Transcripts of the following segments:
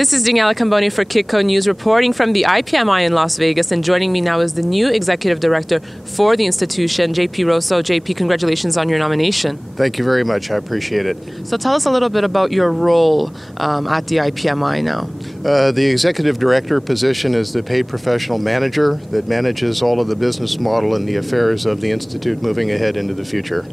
This is Daniela Cambone for Kitco News reporting from the IPMI in Las Vegas. And joining me now is the new executive director for the institution, JP Rosso. JP, congratulations on your nomination. Thank you very much. I appreciate it. So tell us a little bit about your role um, at the IPMI now. Uh, the executive director position is the paid professional manager that manages all of the business model and the affairs of the institute moving ahead into the future.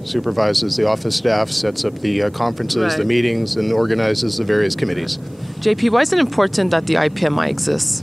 Supervises the office staff, sets up the uh, conferences, Right. the meetings, and organizes the various committees. JP, why is it important that the IPMI exists?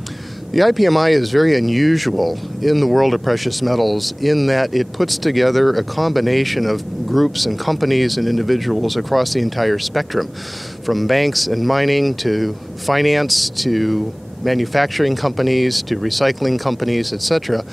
The IPMI is very unusual in the world of precious metals in that it puts together a combination of groups and companies and individuals across the entire spectrum, from banks and mining to finance to manufacturing companies to recycling companies, etc.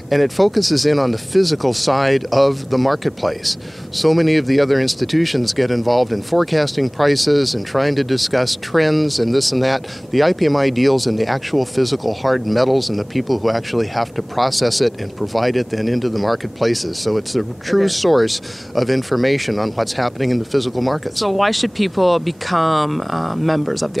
And it focuses in on the physical side of the marketplace. So many of the other institutions get involved in forecasting prices and trying to discuss trends and this and that. The IPMI deals in the actual physical hard metals and the people who actually have to process it and provide it then into the marketplaces. So it's the true Okay. source of information on what's happening in the physical markets. So why should people become uh, members of the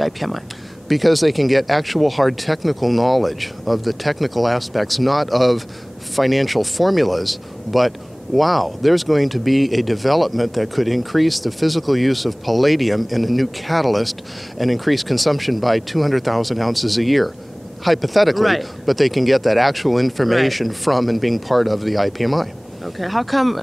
IPMI? Because they can get actual hard technical knowledge of the technical aspects, not of financial formulas, but wow, there's going to be a development that could increase the physical use of palladium in a new catalyst and increase consumption by 200,000 ounces a year. Hypothetically, Right. but they can get that actual information from and being part of the IPMI. Okay, how come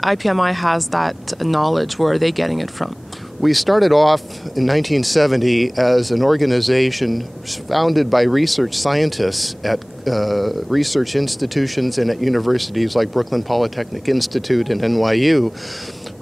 IPMI has that knowledge? Where are they getting it from? We started off in 1970 as an organization founded by research scientists at uh, research institutions and at universities like Brooklyn Polytechnic Institute and NYU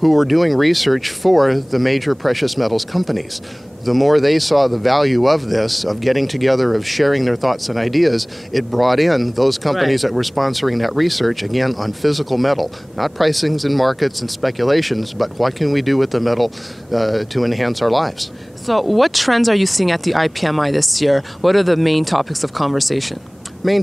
who were doing research for the major precious metals companies. The more they saw the value of this, of getting together, of sharing their thoughts and ideas, it brought in those companies Right. that were sponsoring that research, again, on physical metal. Not pricings and markets and speculations, but what can we do with the metal uh, to enhance our lives? So, what trends are you seeing at the IPMI this year? What are the main topics of conversation? Main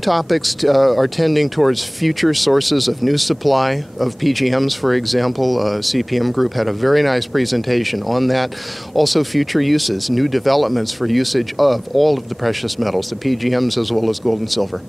topics uh, are tending towards future sources of new supply of PGMs, for example. Uh, CPM Group had a very nice presentation on that. Also, future uses, new developments for usage of all of the precious metals, the PGMs as well as gold and silver.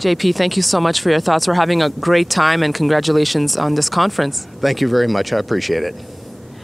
JP, thank you so much for your thoughts. We're having a great time and congratulations on this conference. Thank you very much. I appreciate it.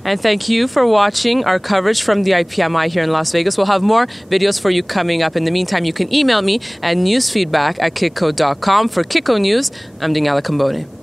And thank you for watching our coverage from the IPMI here in Las Vegas. We'll have more videos for you coming up. In the meantime, you can email me at newsfeedback at kitco.com. For Kitco News, I'm Daniela Cambone.